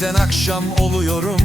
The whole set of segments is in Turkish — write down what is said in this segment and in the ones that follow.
Neden akşam oluyorum.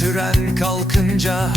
Tren kalkınca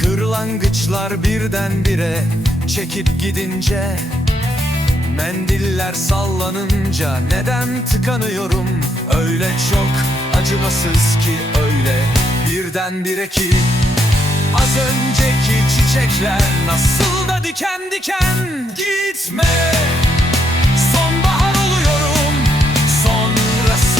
Kırlangıçlar birdenbire Çekip gidince Mendiller sallanınca Neden tıkanıyorum? Öyle çok acımasız ki öyle Birdenbire ki. Az önceki çiçekler Nasıl da diken diken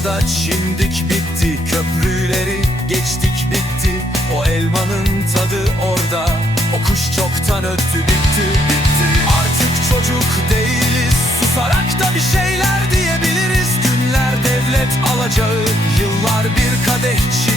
O sularda çimdik bitti Köprüleri geçtik bitti. O elmanın tadı orada O kuş çoktan öttü bitti bitti. Artık çocuk değiliz Susarak da bir şeyler diyebiliriz. Günler devlet alacağı Yıllar bir kadehçik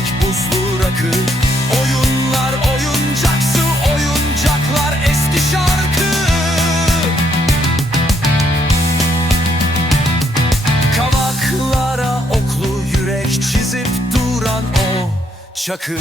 çakı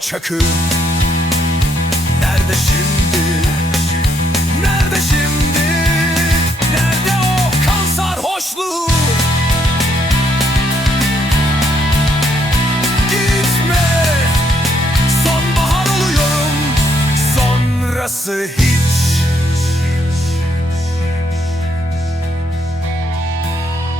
o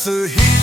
So heat.